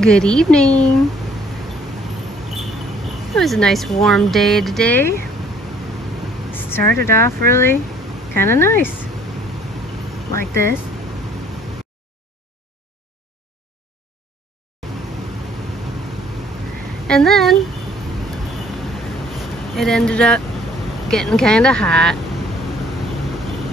Good evening. It was a nice warm day today. Started off really kind of nice. Like this. And then it ended up getting kind of hot.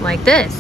Like this.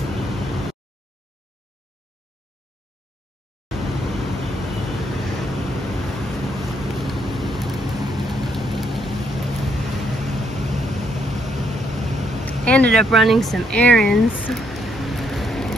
Ended up running some errands.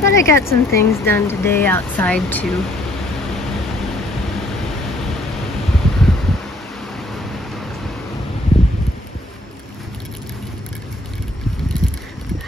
But I got some things done today outside too.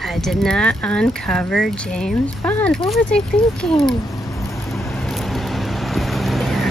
I did not uncover James Bond. What was I thinking? Here,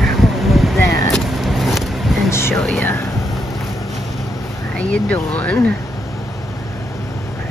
I'll move that and show you how you doing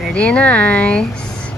Pretty nice.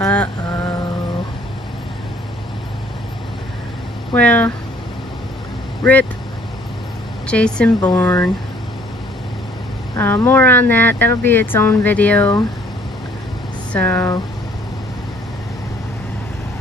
Uh-oh. Well, rip Jason Bourne. Uh, more on that. That'll be its own video. So,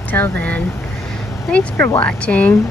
till then, thanks for watching.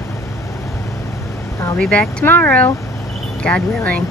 I'll be back tomorrow, God willing.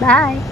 Bye.